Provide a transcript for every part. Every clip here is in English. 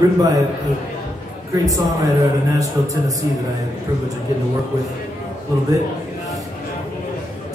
written by a, a great songwriter out of Nashville, Tennessee that I had the privilege of getting to work with a little bit.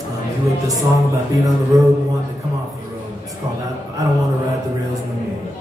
Um, he wrote this song about being on the road and wanting to come off the road. It's called I, I Don't Want to Ride the Rails No More.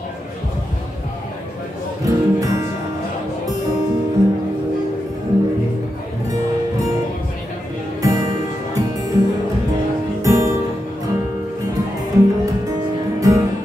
thank you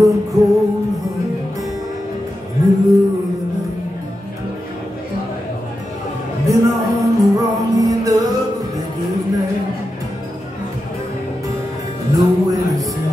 run cold in middle of the night. Been on the wrong end of the No way to say.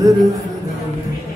letters that I read.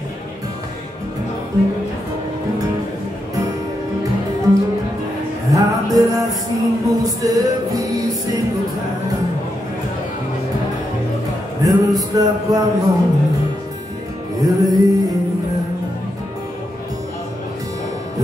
I bet I've seen most every single time. Never stop out lonely. An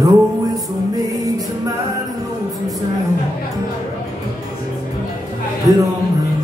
old whistle makes a mighty lonesome sound. On my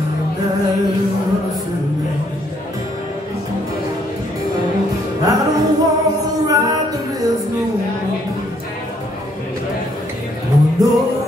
I don't want to ride the rails no more. No.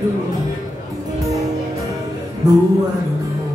No I don't know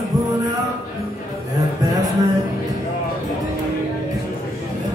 are pulling out at past night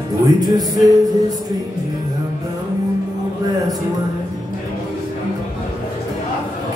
The waitress says it's stranger How about one more glass of wine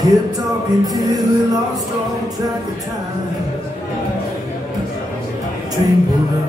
Keep talking till we lost all track of time same Buddha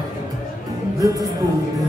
lived his Buddha.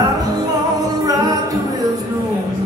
Out the ride no one.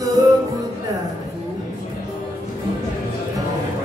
Love would die.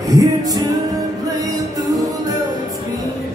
Here children playing through the screen.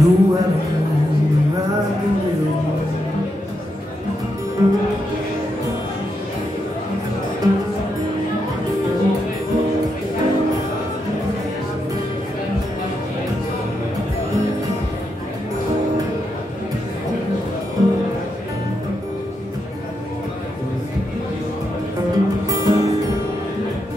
No animal.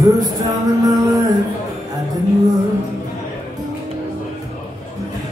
First time in my life I didn't run.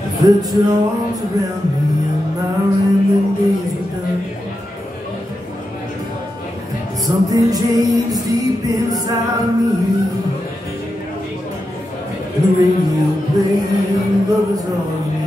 I Put your arms around me and my rambling days were done. Something changed deep inside of me. And the radio played Love Is me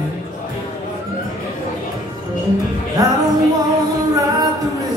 I don't wanna ride the river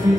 Thank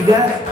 you guys.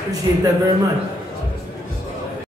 Appreciate that very much.